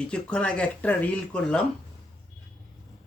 কিছুক্ষণ আগে একটা রিল করলাম।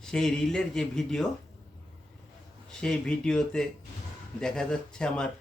সেই রিলের যে ভিডিও সেই ভিডিওতে দেখা যাচ্ছে আমার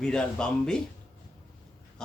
বিড়াল বাম্বি।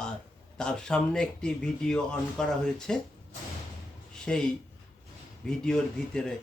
আর তার সামনে একটি ভিডিও অন করা হয়েছে। সেই ভিডিওর ভিতরে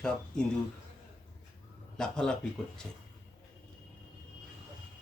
সব ইঁদুর লাফালাফি করছে।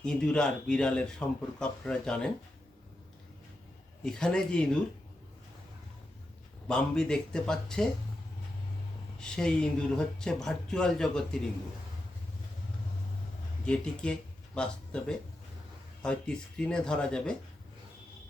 ইঁদুর আর বিড়ালের সম্পর্ক আপনারা জানেন। এখানে যে ইঁদুর বাম্বি দেখতে পাচ্ছে, সেই ইঁদুর হচ্ছে ভার্চুয়াল জগতের ইঁদুর। যেটিকে বাস্তবে হয়তো স্ক্রিনে ধরা যাবে,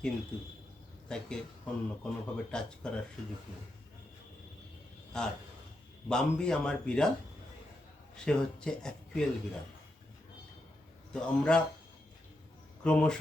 কিন্তু তাকে অন্য কোনোভাবে টাচ করার সুযোগ নেই। আর বাম্বি আমার বিড়াল, সে হচ্ছে অ্যাকচুয়াল বিড়াল। তো আমরা ক্রমশ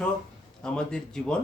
আমাদের জীবন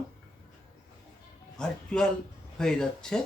ভার্চুয়াল হয়ে যাচ্ছে।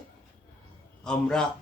আমরা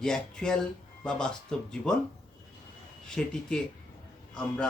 যে অ্যাকচুয়াল বা বাস্তব জীবন, সেটিকে আমরা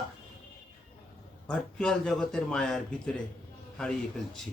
ভার্চুয়াল জগতের মায়ার ভিতরে হারিয়ে ফেলছি।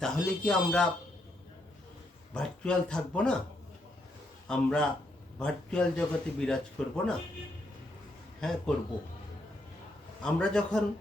তাহলে কি আমরা ভার্চুয়াল থাকব না? আমরা ভার্চুয়াল জগতে বিরাজ করব না? হ্যাঁ করব। আমরা যখন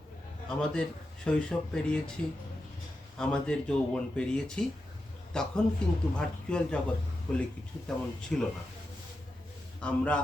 আমাদের শৈশব পেরিয়েছি, আমাদের যৌবন পেরিয়েছি তখন কিন্তু ভার্চুয়াল জগৎ বলে কিছু তেমন ছিল না। আমরা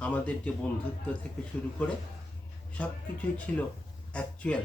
আমাদের যে বন্ধুত্ব থেকে শুরু করে সব কিছুই ছিল অ্যাকচুয়াল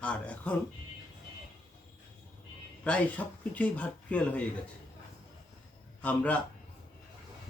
আর এখন প্রায় সব কিছুই ভার্চুয়াল হয়ে গেছে। আমরা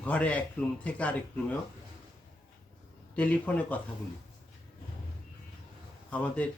ঘরে এক রুম থেকে আরেক রুমেও টেলিফোনে কথা বলি। আমাদের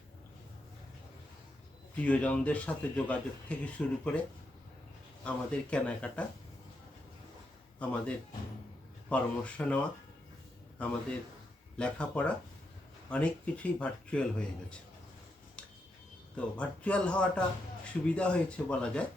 প্রিয়জনদের সাথে যোগাযোগ থেকে শুরু করে আমাদের কেনাকাটা, আমাদের পরামর্শ নেওয়া, আমাদের লেখাপড়া অনেক কিছুই ভার্চুয়াল হয়ে গেছে। তো ভার্চুয়াল হওয়াটা সুবিধা হয়েছে বলা যায়,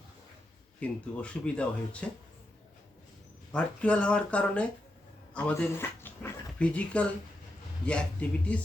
কিন্তু অসুবিধাও হয়েছে। ভার্চুয়াল হওয়ার কারণে আমাদের ফিজিক্যাল যে অ্যাক্টিভিটিস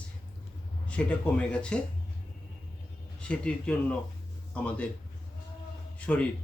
সেটা কমে গেছে। সেটির জন্য আমাদের শরীর,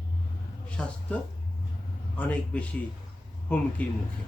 স্বাস্থ্য অনেক বেশি হুমকির মুখে।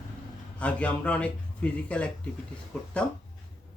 আগে আমরা অনেক ফিজিক্যাল অ্যাক্টিভিটিস করতাম,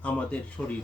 আমাদের শরীর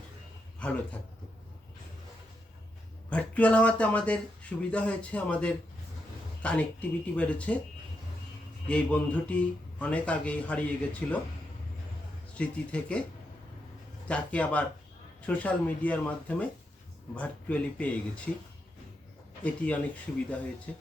ভালো থাকতো। ভার্চুয়াল হওয়াতে আমাদের সুবিধা হয়েছে, আমাদের কানেক্টিভিটি বেড়েছে। এই বন্ধুটি অনেক আগেই হারিয়ে গেছিল স্মৃতি থেকে তাকে আবার সোশ্যাল মিডিয়ার মাধ্যমে ভার্চুয়ালি পেয়ে গেছি। এটি অনেক সুবিধা হয়েছে।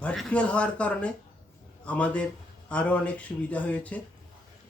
ভার্চুয়াল হওয়ার কারণে আমাদের আরও অনেক সুবিধা হয়েছে।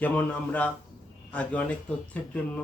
যেমন আমরা আগে অনেক তথ্যের জন্য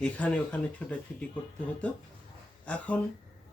এখানে ওখানে ছোটাছুটি করতে হতো। এখন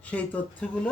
সেই তথ্যগুলো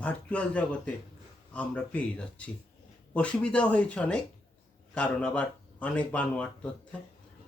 ভার্চুয়াল জগতে আমরা পেয়ে যাচ্ছি। অসুবিধাও হয়েছে অনেক, কারণ আবার অনেক বানোয়ার তথ্য,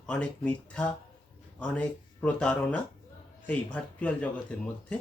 অনেক মিথ্যা, অনেক প্রতারণা এই ভার্চুয়াল জগতের মধ্যে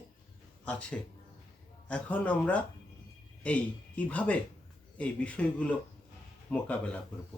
আছে। এখন আমরা এই কীভাবে এই বিষয়গুলো মোকাবেলা করব?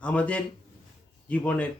আমাদের জীবনের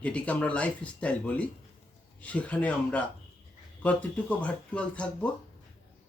যেটিকে আমরা লাইফ স্টাইল বলি, সেখানে আমরা কতটুকু ভার্চুয়াল থাকব,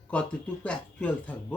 কতটুকু অ্যাকচুয়াল থাকব,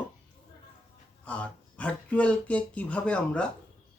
আর ভার্চুয়ালকে কীভাবে আমরা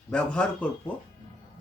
ব্যবহার করব,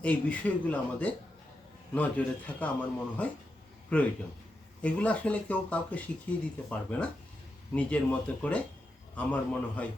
এই বিষয়গুলো আমাদের নজরে থাকা আমার মনে হয় প্রয়োজন। এগুলো আসলে কেউ কাউকে শিখিয়ে দিতে পারবে না। নিজের মতো করে আমার মনে হয়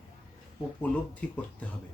উপলব্ধি করতে হবে।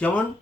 যেমন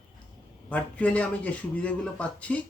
ভার্চুয়ালি আমি যে সুবিধাগুলো পাচ্ছি,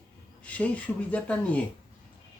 সেই সুবিধাটা নিয়ে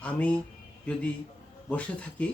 আমি যদি বসে থাকি,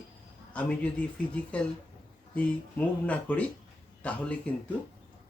আমি যদি ফিজিক্যালি মুভ না করি, তাহলে কিন্তু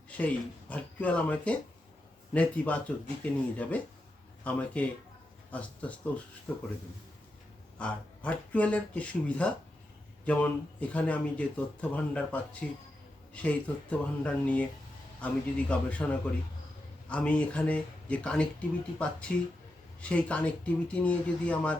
সেই ভার্চুয়াল আমাকে নেতিবাচক দিকে নিয়ে যাবে। আমাকে আস্তে আস্তে অসুস্থ করে দেবে আর ভার্চুয়ালের যে সুবিধা, যেমন এখানে আমি যে তথ্য ভাণ্ডার পাচ্ছি, সেই তথ্য ভাণ্ডার নিয়ে আমি যদি গবেষণা করি, আমি এখানে যে কানেকটিভিটি পাচ্ছি, সেই কানেকটিভিটি নিয়ে যদি আমার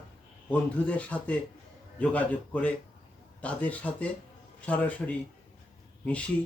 বন্ধুদের সাথে যোগাযোগ করে, তাদের সাথে সরাসরি মিশি,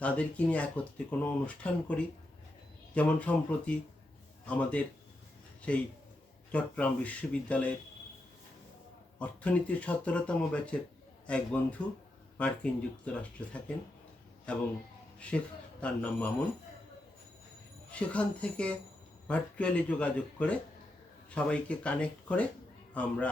তাদেরকে নিয়ে একত্রে কোনো অনুষ্ঠান করি, যেমন সম্প্রতি আমাদের সেই চট্টগ্রাম বিশ্ববিদ্যালয়ের অর্থনীতির সতেরোতম ব্যাচের এক বন্ধু মার্কিন যুক্তরাষ্ট্রে থাকেন এবং শেখ, তার নাম মামুন। সেখান থেকে ভার্চুয়ালি যোগাযোগ করে সবাইকে কানেক্ট করে আমরা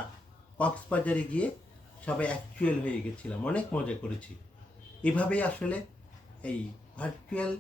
কক্সবাজারে গিয়ে সবাই অ্যাকচুয়াল হয়ে গেছিলাম, অনেক মজা করেছি। এভাবেই আসলে এই ভার্চুয়াল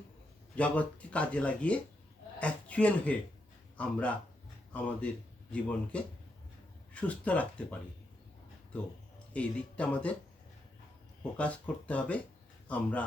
জগৎকে কাজে লাগিয়ে অ্যাকচুয়াল হয়ে আমরা আমাদের জীবনকে সুস্থ রাখতে পারি। তো এই দিকটা আমাদের ফোকাস করতে হবে। আমরা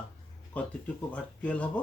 কতটুকু ভার্চুয়াল হব,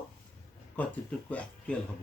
কতটুকু অ্যাকচুয়াল হব।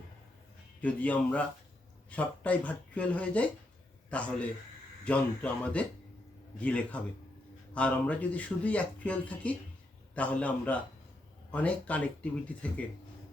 যদি আমরা সবটাই ভার্চুয়াল হয়ে যাই, তাহলে যন্ত্র আমাদের গিলে খাবে। আর আমরা যদি শুধুই অ্যাকচুয়াল থাকি, তাহলে আমরা অনেক কানেক্টিভিটি থেকে,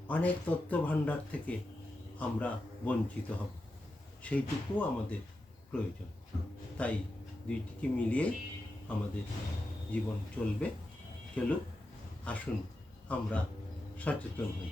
অনেক তথ্য ভাণ্ডার থেকে আমরা বঞ্চিত হব। সেইটুকু আমাদের প্রয়োজন। তাই দুইটিকে মিলিয়ে আমাদের জীবন চলবে। চলুক আসুন আমরা সচেতন হই।